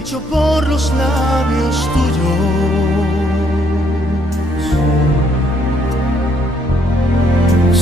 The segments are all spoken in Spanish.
dicho por los labios tuyos.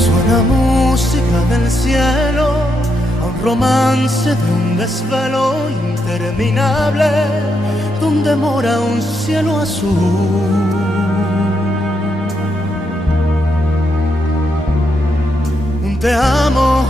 Suena música del cielo un romance de un desvelo interminable donde mora un cielo azul. Un te amo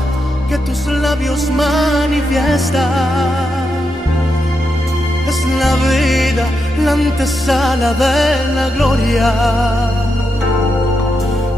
que tus labios manifiestan. La vida, la antesala de la gloria.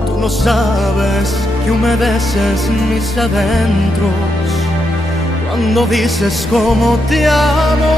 Tú no sabes que humedeces mis adentros cuando dices cómo te amo.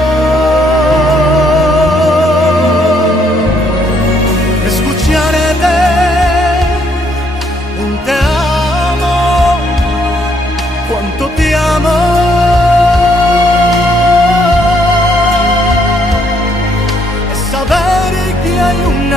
Escucharte un te amo, cuánto te amo.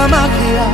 Magia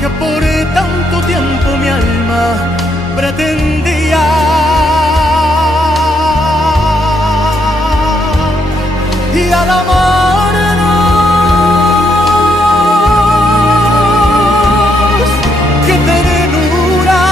que por tanto tiempo mi alma pretendía. Y al amarnos, qué ternura.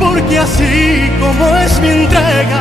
Porque así como es mi entrega,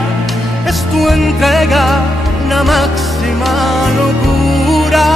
es tu entrega una máxima locura.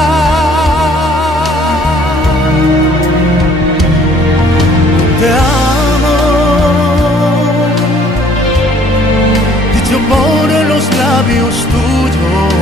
Te amo, dicho por los labios tuyos.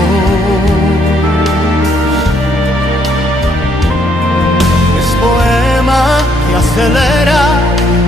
Es poema que acelera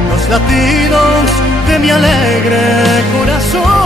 los latidos de mi alegre corazón.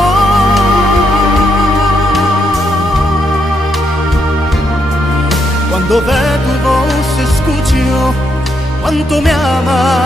cuando de tu voz escucho cuánto me ama.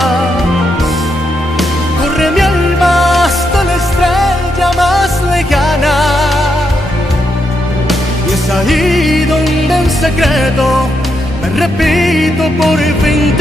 Corre mi alma hasta la estrella más lejana. Y es ahí donde en secreto me repito por fin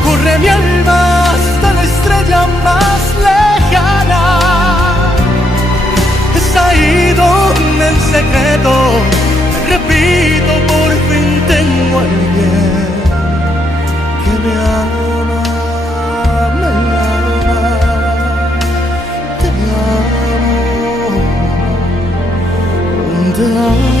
的爱。